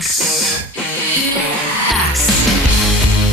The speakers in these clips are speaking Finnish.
X. X.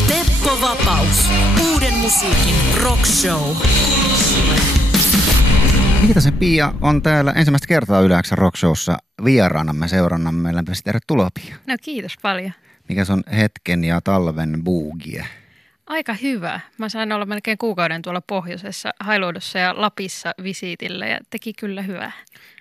Teppo Vapaus. Uuden musiikin rock show. Hiitasen Pia on täällä ensimmäistä kertaa Yleäksä Rock Showssa vieraanamme seurannamme. Lämpimästi tervetuloa Pia. No kiitos paljon. Mikä on hetken ja talven buugie? Aika hyvä. Mä sain olla melkein kuukauden tuolla pohjoisessa Hailuodossa ja Lapissa visiitillä ja teki kyllä hyvää.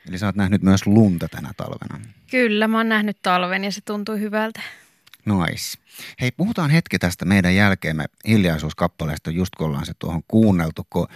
Eli sä oot nähnyt myös lunta tänä talvena. Kyllä, mä oon nähnyt talven ja se tuntui hyvältä. Nice. Hei, puhutaan hetki tästä meidän jälkeemme hiljaisuuskappaleesta, just kun ollaan se tuohon kuunneltu, kun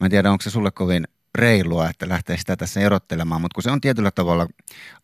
mä en tiedä, onko se sulle kovin reilua, että lähtee sitä tässä erottelemaan, mutta kun se on tietyllä tavalla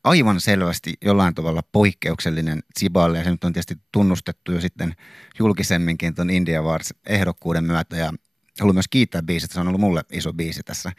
aivan selvästi jollain tavalla poikkeuksellinen Ziballe ja se nyt on tietysti tunnustettu jo sitten julkisemminkin tuon India Wars ehdokkuuden myötä ja haluan myös kiittää biisistä, se on ollut mulle iso biisi tässä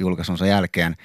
julkaisunsa jälkeen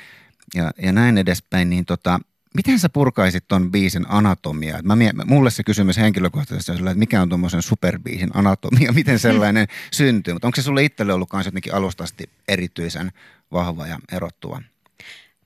ja, ja näin edespäin, niin tota, miten sä purkaisit ton biisin anatomiaa? Mä, mulle se kysymys henkilökohtaisesti on että mikä on tuommoisen superbiisin anatomia, miten sellainen syntyy, mutta onko se sulle itselle ollut myös jotenkin alustasti erityisen vahva ja erottuva?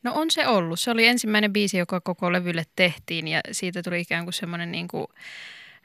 No on se ollut. Se oli ensimmäinen biisi, joka koko levylle tehtiin ja siitä tuli ikään kuin semmoinen niin kuin,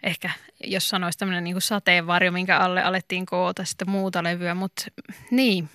ehkä jos sanoisi tämmöinen niin kuin sateenvarjo, minkä alle alettiin koota sitten muuta levyä, mutta niin.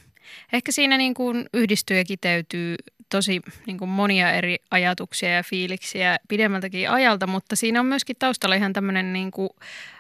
Ehkä siinä niin kuin yhdistyy ja kiteytyy tosi niin kuin monia eri ajatuksia ja fiiliksiä pidemmältäkin ajalta, mutta siinä on myöskin taustalla ihan tämmöinen niin kuin,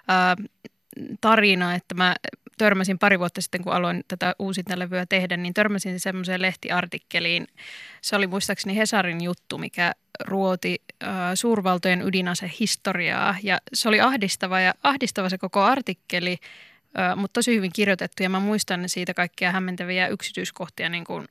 ää, tarina, että mä törmäsin pari vuotta sitten, kun aloin tätä uusinta levyä tehdä, niin törmäsin semmoiseen lehtiartikkeliin. Se oli muistaakseni Hesarin juttu, mikä ruoti äh, suurvaltojen ydinasehistoriaa. Ja se oli ahdistava ja ahdistava se koko artikkeli, mutta tosi hyvin kirjoitettu. Ja mä muistan siitä kaikkia hämmentäviä yksityiskohtia, niin kuin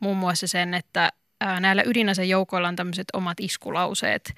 muun muassa sen, että näillä ydinasejoukoilla on tämmöiset omat iskulauseet.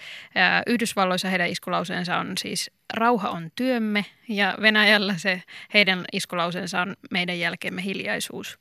Yhdysvalloissa heidän iskulauseensa on siis rauha on työmme ja Venäjällä se heidän iskulauseensa on meidän jälkeemme hiljaisuus.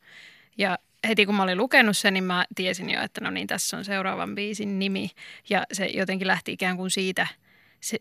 Ja heti kun mä olin lukenut sen, niin mä tiesin jo, että no niin, tässä on seuraavan biisin nimi. Ja se jotenkin lähti ikään kuin siitä –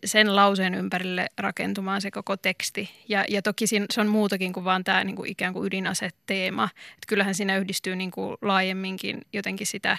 sen lauseen ympärille rakentumaan se koko teksti. Ja, ja toki se on muutakin kuin vaan tämä niin kuin ikään kuin ydinaseteema. Et kyllähän siinä yhdistyy niin kuin laajemminkin jotenkin sitä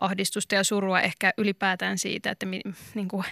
ahdistusta ja surua ehkä ylipäätään siitä, että mi, niin kuin,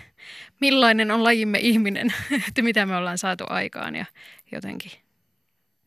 millainen on lajimme ihminen, että mitä me ollaan saatu aikaan ja jotenkin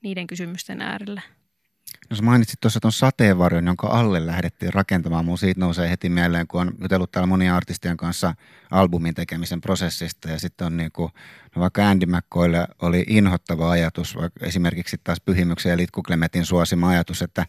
niiden kysymysten äärellä. No mainitsit tuossa tuon sateenvarjon, jonka alle lähdettiin rakentamaan. Mun siitä nousee heti mieleen, kun on jutellut täällä monien artistien kanssa albumin tekemisen prosessista. Ja sitten on niin kuin, no vaikka Andy McCoylle oli inhottava ajatus, vaikka esimerkiksi taas Pyhimyksen ja Litku Klemetin suosima ajatus, että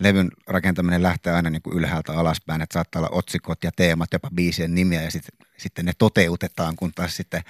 levyn rakentaminen lähtee aina niin kuin ylhäältä alaspäin, että saattaa olla otsikot ja teemat, jopa biisien nimiä ja sit, sitten ne toteutetaan, kun taas sitten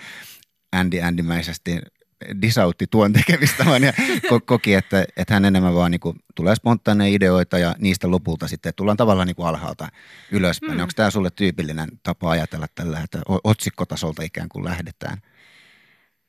Andy Andymäisesti disautti tuon tekemistä, vaan ja koki, että, että hän enemmän vaan niin kuin, tulee spontaaneja ideoita ja niistä lopulta sitten tullaan tavallaan niin kuin alhaalta ylöspäin. Mm. Onko tämä sulle tyypillinen tapa ajatella tällä, että otsikkotasolta ikään kuin lähdetään?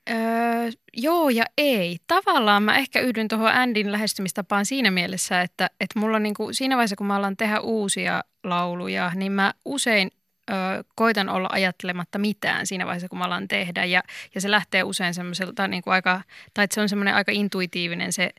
Öö, joo ja ei. Tavallaan mä ehkä yhdyn tuohon Andin lähestymistapaan siinä mielessä, että, että mulla niin kuin, siinä vaiheessa, kun mä alan tehdä uusia lauluja, niin mä usein ö, koitan olla ajattelematta mitään siinä vaiheessa, kun mä alan tehdä. Ja, ja se lähtee usein semmoiselta niin kuin aika, tai se on semmoinen aika intuitiivinen se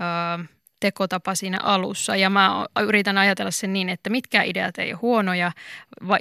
ö, tekotapa siinä alussa. Ja mä yritän ajatella sen niin, että mitkä ideat ei ole huonoja,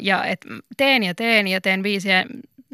ja että teen ja teen ja teen biisiä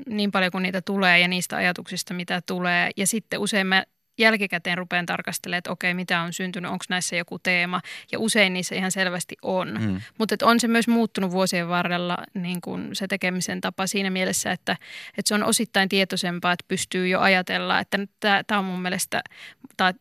niin paljon kuin niitä tulee ja niistä ajatuksista, mitä tulee. Ja sitten usein mä jälkikäteen rupean tarkastelemaan, että okei, mitä on syntynyt, onko näissä joku teema. Ja usein niissä ihan selvästi on. Mm. Mutta on se myös muuttunut vuosien varrella niin kun se tekemisen tapa siinä mielessä, että, että se on osittain tietoisempaa, että pystyy jo ajatella, että tämä on mun mielestä,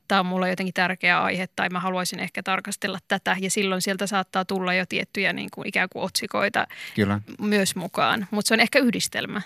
tämä on mulle jotenkin tärkeä aihe tai mä haluaisin ehkä tarkastella tätä. Ja silloin sieltä saattaa tulla jo tiettyjä niin kuin ikään kuin otsikoita Kyllä. myös mukaan. Mutta se on ehkä yhdistelmä.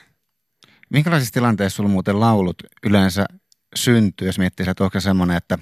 Minkälaisissa tilanteissa sulla muuten laulut yleensä syntyy, jos miettii, että onko semmoinen, että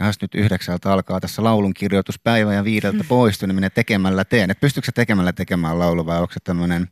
jos nyt yhdeksältä alkaa tässä laulun kirjoituspäivä ja viideltä poistuu, niin minä tekemällä teen. Että pystyykö se tekemällä tekemään laulu vai onko se tämmöinen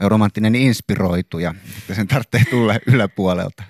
romanttinen inspiroituja, että sen tarvitsee tulla yläpuolelta?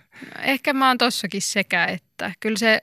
Ehkä mä oon tossakin sekä, että kyllä se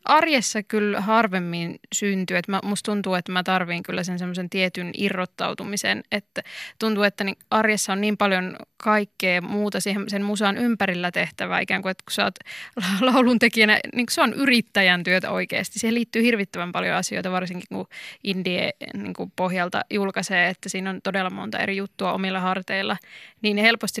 arjessa kyllä harvemmin syntyy. Että mä, musta tuntuu, että mä tarviin kyllä sen semmoisen tietyn irrottautumisen. Että tuntuu, että niin arjessa on niin paljon kaikkea muuta siihen, sen musan ympärillä tehtävää. Ikään kuin, että kun sä oot laulun tekijänä, niin se on yrittäjän työtä oikeasti. Siihen liittyy hirvittävän paljon asioita, varsinkin kun indie niin kuin pohjalta julkaisee, että siinä on todella monta eri juttua omilla harteilla. Niin helposti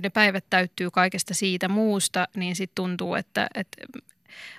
ne päivät täyttyy kaikesta siitä muusta, niin sitten tuntuu, että, että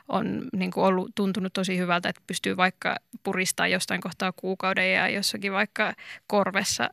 on niin kuin ollut tuntunut tosi hyvältä, että pystyy vaikka puristaa jostain kohtaa kuukauden ja jossakin vaikka korvessa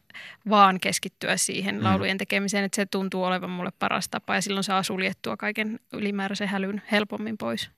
vaan keskittyä siihen mm. laulujen tekemiseen, että se tuntuu olevan mulle paras tapa ja silloin saa suljettua kaiken ylimääräisen hälyn helpommin pois.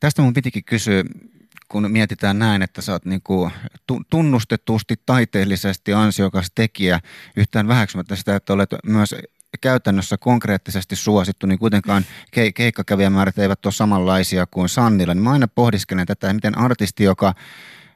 Tästä mun pitikin kysyä, kun mietitään näin, että sä oot niin kuin tunnustetusti taiteellisesti ansiokas tekijä, yhtään vähäksymättä sitä, että olet myös käytännössä konkreettisesti suosittu, niin kuitenkaan ke- keikkakävijämäärät eivät ole samanlaisia kuin Sannilla. Niin mä aina pohdiskelen tätä, miten artisti, joka,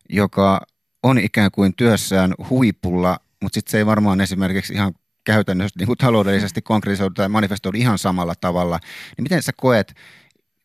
joka on ikään kuin työssään huipulla, mutta sitten se ei varmaan esimerkiksi ihan käytännössä niin kuin taloudellisesti konkretisoidu tai manifestoidu ihan samalla tavalla. Niin miten sä koet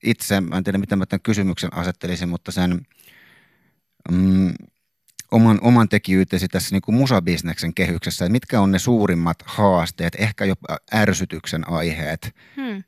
itse, mä en tiedä miten mä tämän kysymyksen asettelisin, mutta sen mm, oman, oman tekijyytesi tässä niin kuin musabisneksen kehyksessä, että mitkä on ne suurimmat haasteet, ehkä jopa ärsytyksen aiheet? Hmm.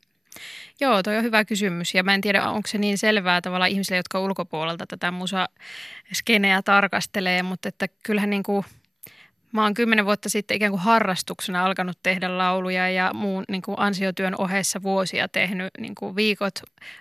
Joo, toi on hyvä kysymys ja mä en tiedä, onko se niin selvää tavalla ihmisille, jotka ulkopuolelta tätä musaskeneä tarkastelee, mutta että kyllähän niin kuin – Mä oon kymmenen vuotta sitten ikään kuin harrastuksena alkanut tehdä lauluja ja muun niin kuin ansiotyön ohessa vuosia tehnyt niin kuin viikot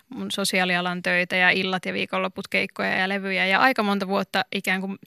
mun sosiaalialan töitä ja illat ja viikonloput keikkoja ja levyjä. Ja aika monta vuotta ikään kuin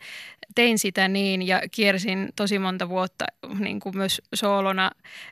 tein sitä niin ja kiersin tosi monta vuotta niin kuin myös soolona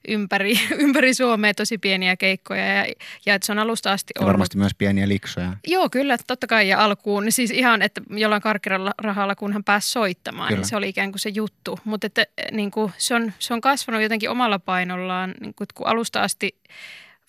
ympäri, ympäri Suomea tosi pieniä keikkoja ja, ja että se on alusta asti ollut. Ja varmasti myös pieniä liksoja. Joo, kyllä, totta kai ja alkuun. Siis ihan, että jollain karkkirahalla kun hän pääsi soittamaan, niin kyllä. niin se oli ikään kuin se juttu. Mutta että niin kuin, se, on, se on kasvanut jotenkin omalla painollaan, niin kuin, kun alusta asti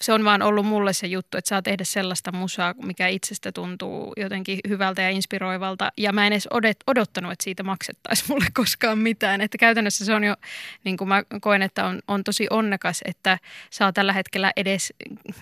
se on vaan ollut mulle se juttu, että saa tehdä sellaista musaa, mikä itsestä tuntuu jotenkin hyvältä ja inspiroivalta. Ja mä en edes odottanut, että siitä maksettaisiin mulle koskaan mitään. Että käytännössä se on jo, niin kuin mä koen, että on, on tosi onnekas, että saa tällä hetkellä edes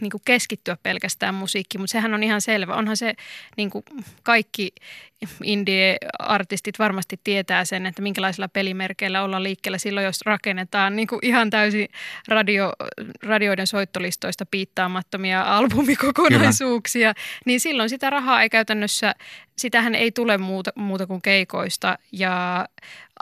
niin kuin keskittyä pelkästään musiikkiin. Mutta sehän on ihan selvä. Onhan se niin kuin kaikki indie-artistit varmasti tietää sen, että minkälaisilla pelimerkeillä ollaan liikkeellä silloin, jos rakennetaan niin kuin ihan täysin radio, radioiden soittolistoista piittaamattomia albumikokonaisuuksia, Kyllä. niin silloin sitä rahaa ei käytännössä, sitähän ei tule muuta, muuta kuin keikoista ja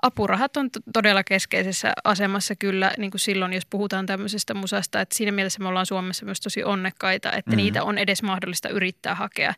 apurahat on todella keskeisessä asemassa kyllä niin kuin silloin, jos puhutaan tämmöisestä musasta. Että siinä mielessä me ollaan Suomessa myös tosi onnekkaita, että mm. niitä on edes mahdollista yrittää hakea.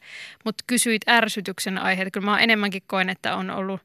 Mutta kysyit ärsytyksen aiheita. Kyllä mä enemmänkin koen, että on ollut...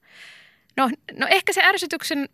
No, no ehkä se ärsytyksen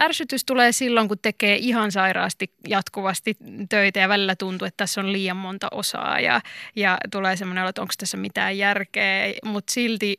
ärsytys tulee silloin, kun tekee ihan sairaasti jatkuvasti töitä ja välillä tuntuu, että tässä on liian monta osaa ja, ja tulee semmoinen, että onko tässä mitään järkeä, mutta silti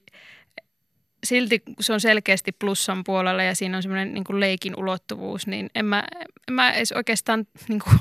silti se on selkeästi plussan puolella ja siinä on semmoinen niin leikin ulottuvuus, niin en mä, en mä edes oikeastaan niin kuin,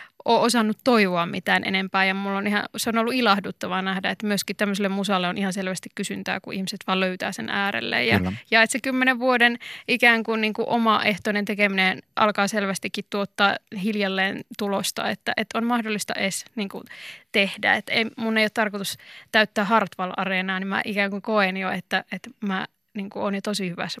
ole osannut toivoa mitään enempää ja mulla on ihan, se on ollut ilahduttavaa nähdä, että myöskin tämmöiselle musalle on ihan selvästi kysyntää, kun ihmiset vaan löytää sen äärelle. Ja, ja että se kymmenen vuoden ikään kuin, niin kuin ehtoinen tekeminen alkaa selvästikin tuottaa hiljalleen tulosta, että, että on mahdollista edes niin kuin tehdä. Että ei, mun ei ole tarkoitus täyttää Hartwall-areenaa, niin mä ikään kuin koen jo, että, että mä niin kuin on jo tosi hyvässä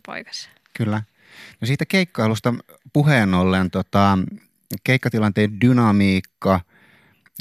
paikassa. Kyllä. No siitä keikkailusta puheen ollen, tota, keikkatilanteen dynamiikka,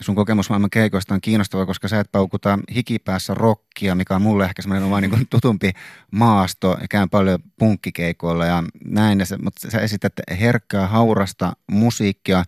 sun kokemus maailman keikoista on kiinnostava, koska sä et paukuta hikipäässä rockia, mikä on mulle ehkä semmoinen vaan niin tutumpi maasto. Ja käyn paljon punkkikeikoilla ja näin, mutta sä esität herkkää, haurasta musiikkia,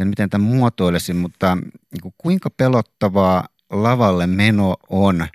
en miten tämän muotoilisin, mutta niin kuin kuinka pelottavaa lavalle meno on –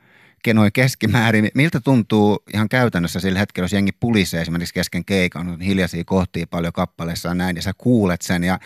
noin keskimäärin. Miltä tuntuu ihan käytännössä sillä hetkellä, jos jengi pulisee esimerkiksi kesken keikan, on hiljaisia kohtia paljon kappaleissa ja näin, ja sä kuulet sen. Ja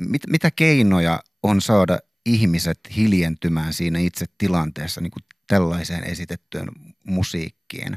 mit, mitä keinoja on saada ihmiset hiljentymään siinä itse tilanteessa niin kuin tällaiseen esitettyyn musiikkiin?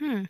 Hmm.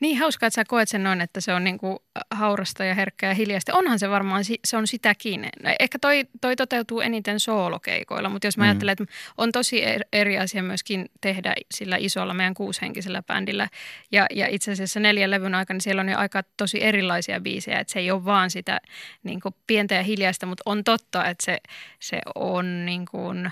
Niin hauskaa, että sä koet sen noin, että se on niinku haurasta ja herkkää ja hiljaista. Onhan se varmaan, se on sitäkin. No, ehkä toi, toi toteutuu eniten soolokeikoilla, mutta jos mä mm. ajattelen, että on tosi eri asia myöskin tehdä sillä isolla meidän kuushenkisellä bändillä. Ja, ja itse asiassa neljän levyn aikana niin siellä on jo aika tosi erilaisia biisejä, että se ei ole vaan sitä niin pientä ja hiljaista, mutta on totta, että se, se on niin kuin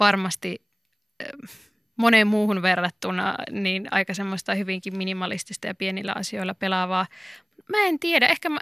varmasti moneen muuhun verrattuna niin aika semmoista hyvinkin minimalistista ja pienillä asioilla pelaavaa. Mä en tiedä, ehkä mä,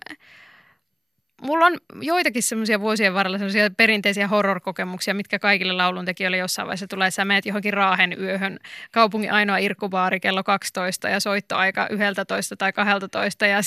mulla on joitakin semmoisia vuosien varrella semmoisia perinteisiä horror-kokemuksia, mitkä kaikille lauluntekijöille jossain vaiheessa tulee. Sä meet johonkin Raahen yöhön, kaupungin ainoa irkkubaari kello 12 ja soittoaika 11 tai 12 ja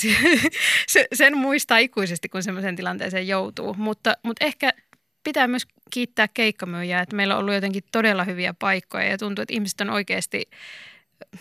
se, sen muistaa ikuisesti, kun semmoisen tilanteeseen joutuu. Mutta, mutta ehkä pitää myös kiittää keikkamyyjää, että meillä on ollut jotenkin todella hyviä paikkoja ja tuntuu, että ihmiset on oikeasti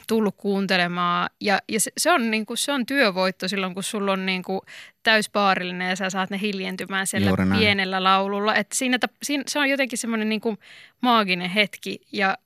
tullut kuuntelemaan. Ja, ja se, se, on, niin kuin, se on työvoitto silloin, kun sulla on niin kuin, täyspaarillinen ja sä saat ne hiljentymään siellä pienellä laululla. Että siinä, siinä, se on jotenkin semmoinen niin kuin, maaginen hetki ja,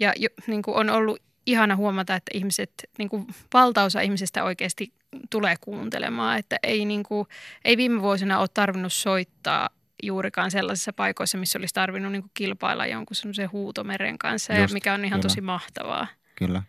ja niin kuin on ollut ihana huomata, että ihmiset, niin kuin, valtaosa ihmisistä oikeasti tulee kuuntelemaan. Että ei, niin kuin, ei viime vuosina ole tarvinnut soittaa juurikaan sellaisissa paikoissa, missä olisi tarvinnut niin kuin kilpailla jonkun semmoisen huutomeren kanssa, Just, ja mikä on ihan kyllä. tosi mahtavaa. Kyllä.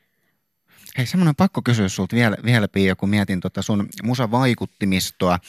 Hei, semmoinen pakko kysyä sulta vielä, vielä Pia, kun mietin tota sun musavaikuttimistoa.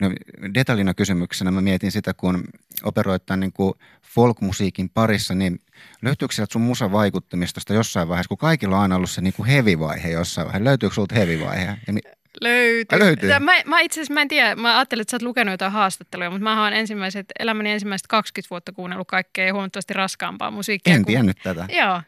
No, detaljina kysymyksenä mä mietin sitä, kun operoit tämän niin kuin folkmusiikin parissa, niin löytyykö sieltä sun musavaikuttimistosta jossain vaiheessa, kun kaikilla on aina ollut se niin kuin heavy-vaihe jossain vaiheessa, löytyykö sulta heavy-vaihe? Ja mi- Löytyy. löytyy. Mä, mä itse asiassa mä en tiedä, mä ajattelin, että sä oot lukenut jotain haastatteluja, mutta mä oon ensimmäiset, elämäni ensimmäiset 20 vuotta kuunnellut kaikkea huomattavasti raskaampaa musiikkia. En tiennyt tätä. Joo.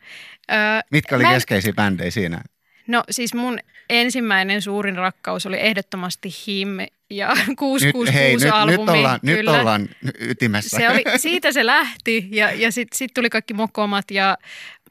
Ö, Mitkä oli mä... keskeisiä bändejä siinä? No siis mun ensimmäinen suurin rakkaus oli ehdottomasti Him ja 666 nyt, hei, albumi. Nyt, nyt, ollaan, Kyllä. nyt ollaan ytimessä. Se oli, siitä se lähti ja, ja sitten sit tuli kaikki mokomat ja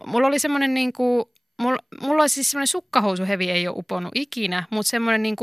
mulla oli semmoinen niin kuin Mulla, mulla siis semmoinen sukkahousuhevi ei ole uponnut ikinä, mutta semmoinen niin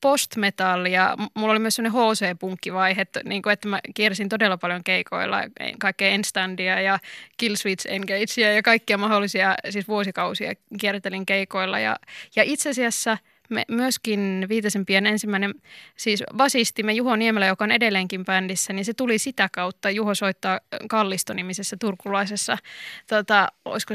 post-metal ja mulla oli myös semmoinen HC-punkkivaihe, että, niin kuin, että mä kiersin todella paljon keikoilla, kaikkea Enstandia ja Killswitch Engagea ja kaikkia mahdollisia, siis vuosikausia kiertelin keikoilla ja, ja itse asiassa – me myöskin Viitesempien ensimmäinen siis basistimme Juho Niemelä, joka on edelleenkin bändissä, niin se tuli sitä kautta. Juho soittaa Kallisto-nimisessä turkulaisessa, tota, olisiko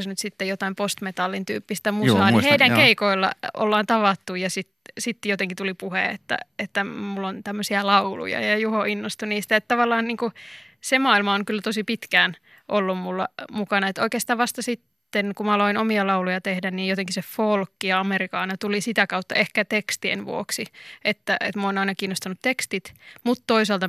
se nyt sitten jotain postmetallin tyyppistä musaa, Joo, niin heidän joo. keikoilla ollaan tavattu ja sitten sitten jotenkin tuli puhe, että, että mulla on tämmöisiä lauluja ja Juho innostui niistä. Että tavallaan niin kuin se maailma on kyllä tosi pitkään ollut mulla mukana. Että oikeastaan vasta sitten sitten kun mä aloin omia lauluja tehdä, niin jotenkin se folk ja amerikaana tuli sitä kautta ehkä tekstien vuoksi, että, että mua on aina kiinnostanut tekstit, mutta toisaalta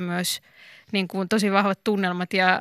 myös niin kuin tosi vahvat tunnelmat ja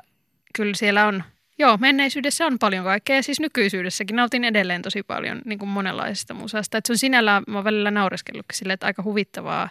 kyllä siellä on, joo, menneisyydessä on paljon kaikkea siis nykyisyydessäkin nautin edelleen tosi paljon niin kuin monenlaisesta musasta. Että se on sinällään, mä oon välillä naureskellutkin sille, että aika huvittavaa,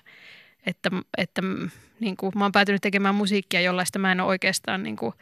että, että niin kuin, mä oon päätynyt tekemään musiikkia, jollaista mä en ole oikeastaan niin kuin,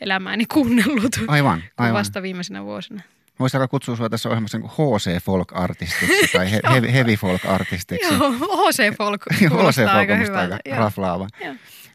elämääni kuunnellut aivan, aivan. vasta viimeisenä vuosina. Voisi aika kutsua sinua tässä ohjelmassa niin HC Folk-artistiksi tai he, heavy, heavy Folk-artistiksi. Joo, HC Folk HC Folk aika hyvältä. aika raflaava.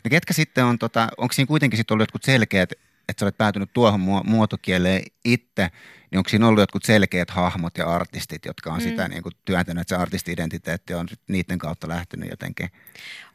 Ja ketkä sitten on, tota, onko siinä kuitenkin sitten ollut jotkut selkeät, että sä olet päätynyt tuohon muotokieleen itse, niin onko siinä ollut jotkut selkeät hahmot ja artistit, jotka on mm. sitä niin kuin työntänyt, että se artisti-identiteetti on niiden kautta lähtenyt jotenkin?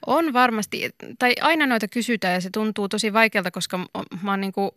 On varmasti, tai aina noita kysytään ja se tuntuu tosi vaikealta, koska mä oon niin kuin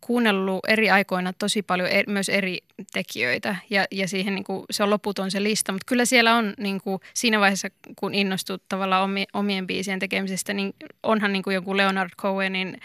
kuunnellut eri aikoina tosi paljon er, myös eri tekijöitä ja, ja siihen niin kuin, se on loputon se lista, mutta kyllä siellä on niin kuin, siinä vaiheessa, kun innostut tavallaan omi, omien biisien tekemisestä, niin onhan niin kuin joku Leonard Cohenin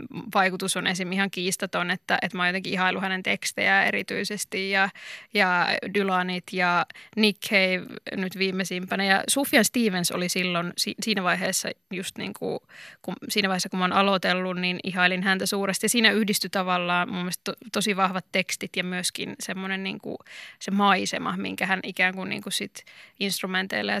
vaikutus on esim. ihan kiistaton, että, että mä oon jotenkin ihailu hänen tekstejä erityisesti ja, ja Dylanit ja Nick Cave nyt viimeisimpänä ja Sufjan Stevens oli silloin si, siinä vaiheessa just niin kuin, kun, siinä vaiheessa kun mä oon aloitellut, niin ihailin häntä suuresti. Siinä yhdistyi tavallaan mun mielestä to, tosi vahvat tekstit ja myöskin semmoinen niin kuin, se maisema, minkä hän ikään kuin, niin kuin sit instrumenteilla ja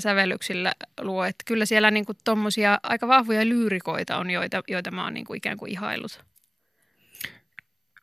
sävellyksillä luo. Että kyllä siellä niin kuin tommosia aika vahvoja lyyrikoita on, joita, joita mä oon niin kuin ikään kuin ihailut.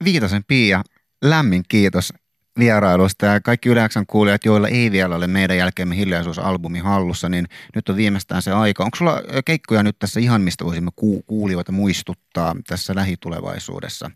Viitasen Pia, lämmin kiitos vierailusta ja kaikki Yleäksän kuulijat, joilla ei vielä ole meidän jälkeemme hiljaisuusalbumi hallussa, niin nyt on viimeistään se aika. Onko sulla keikkoja nyt tässä ihan, mistä voisimme kuulijoita muistuttaa tässä lähitulevaisuudessa?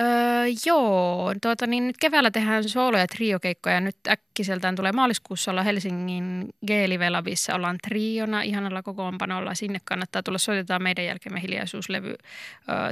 Öö, joo, tuota, niin nyt keväällä tehdään soolo- ja triokeikkoja. Nyt äkkiseltään tulee maaliskuussa olla Helsingin G-Live ollaan triona, ihanalla kokoonpanolla. Sinne kannattaa tulla, soitetaan meidän jälkeen hiljaisuuslevy öö,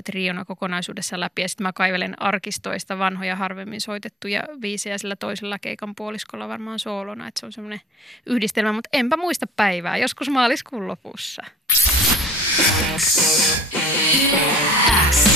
triona kokonaisuudessa läpi. Ja sitten mä kaivelen arkistoista vanhoja harvemmin soitettuja viisejä sillä toisella keikan puoliskolla varmaan soolona. Että se on semmoinen yhdistelmä, mutta enpä muista päivää, joskus maaliskuun lopussa. Teppo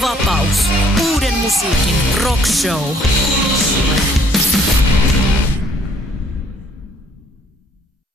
Vapaus. Uuden musiikin rock show.